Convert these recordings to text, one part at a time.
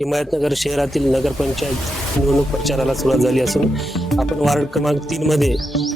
हिमायतनगर शहरातील नगरपंचायत निवडणूक प्रचाराला सुरुवात झाली असून आपण वार्ड क्रमांक तीनमध्ये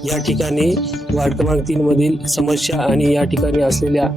या ठिकाणी वार्ड क्रमांक तीनमधील समस्या आणि या ठिकाणी असलेल्या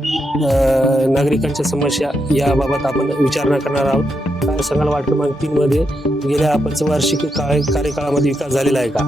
नागरिकांच्या समस्या याबाबत आपण विचारणा करणार आहोत. काय सांगाल वार्ड क्रमांक तीनमध्ये गेल्या पंचवार्षिक काळ कार्यकाळामध्ये विकास झालेला आहे का?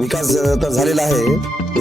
विकास तर झालेला आहे.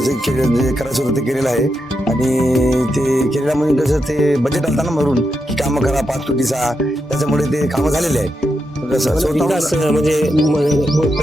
जे के- जे करायचं होतं ते केलेलं आहे. आणि ते केलेलं म्हणजे कसं ते बजेट आलता ना भरून की कामं करा पाच कोटीचा. त्याच्यामुळे ते कामं झालेले आहे विकास म्हणजे म-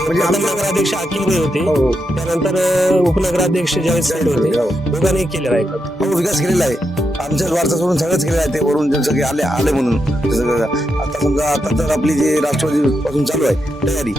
प्रथम नगराध्यक्ष अखिल होते. हो, त्यानंतर उपनगराध्यक्ष ज्यावेळेस होते हो. दोघांनी केलेला आहे. हो विकास केलेला आहे. आमच्या वारसा सोडून सगळंच केलेलं आहे. ते वरून जे सगळे आले आले म्हणून. आता समजा आता तर आपली जे राष्ट्रवादी पासून चालू आहे तयारी.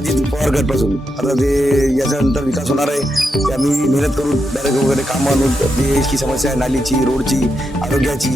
अजित पवार गटपासून आता ते याच्यानंतर विकास होणार आहे ते आम्ही मेहनत करू बॅरेक वगैरे कामं आणून जे की समस्या आहे नालीची रोडची आरोग्याची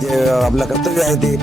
जे आपलं कर्तव्य आहे ते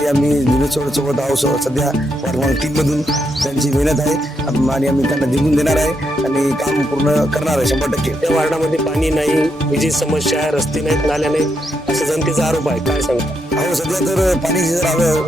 ते आम्ही जुने सोबत सोबत आहोत सध्या वार्ड क्रमांक तीन मधून त्यांची मेहनत आहे. आणि आम्ही त्यांना जिंकून देणार आहे. आणि काम पूर्ण करणार आहे शंभर टक्के. त्या वार्डामध्ये पाणी नाही विजेची समस्या आहे रस्ते नाहीत नाल्या नाहीत. असं जनतेचा आरोप आहे. काय सांगता हो सध्या तर पाण्याची जर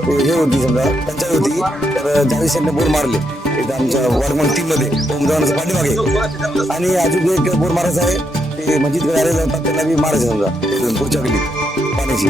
हे होती समजा टंचाई होती तर ज्यावेळेस त्यांनी बोर मारले. इथं आमच्या वार्ड क्रमांक तीन मध्ये ओमदानाचं पाठीमागे. आणि अजून एक बोर मारायचं आहे ते मस्जिदकडे आले जातात त्यांना बी मारायचं समजा पुढच्या गलीत पाण्याची.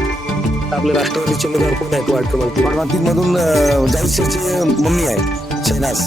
आपले राष्ट्रवादीचे उमेदवार कोण आहेत क्रमांक तीन मधून मम्मी आहे शहनाज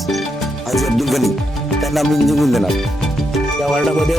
हाजी अब्दुल गनी. त्यांना आम्ही जिंकून देणार. या वार्डामध्ये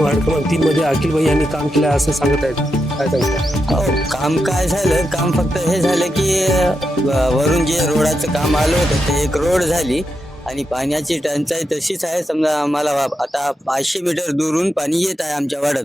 वार्ड क्रमांक तीन मध्ये अखिल भाई यांनी काम केलं असं सांगत आहेत. काय सांगता? हो काम काय झालं? काम फक्त हे झालं की अ, वरून जे रोडाचं काम आलं होतं ते एक रोड झाली आणि पाण्याची टंचाई तशीच आहे. समजा आम्हाला वा- आता पाचशे मीटर दूरून पाणी येत आहे आमच्या वाड्यात.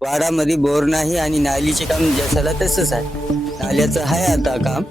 वाडामध्ये बोर नाही आणि नालीचे काम जसाला तसंच आहे. नाल्याचं आहे आता काम.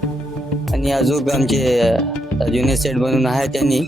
आणि अजून आमचे जुने सेट बनवून आहे त्यांनी.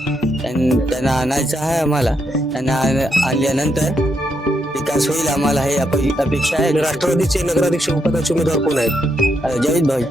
त्यां- त्यांना आणायचं आहे आम्हाला. त्यांना आण- आणल्यानंतर विकास होईल आम्हाला हे अपे- अपेक्षा आहे. राष्ट्रवादीचे नगराध्यक्ष उपदाचे उमेदवार कोण आहेत? जावेद भाई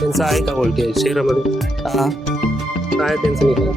त्यांचं आहे का ओळखी शहरामध्ये? हा. काय त्यांचं निकाल?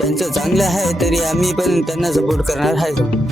त्यांचं चांगलं आहे तरी आम्ही पण त्यांना सपोर्ट करणार आहे.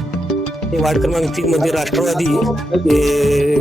वार्ड क्रमांक तीन मध्ये राष्ट्रवादी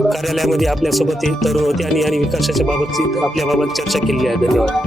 कार्यालयामध्ये आपल्यासोबत तरुण होते आणि आणि विकासाच्या बाबतीत आपल्या बाबत चर्चा केली आहे. धन्यवाद.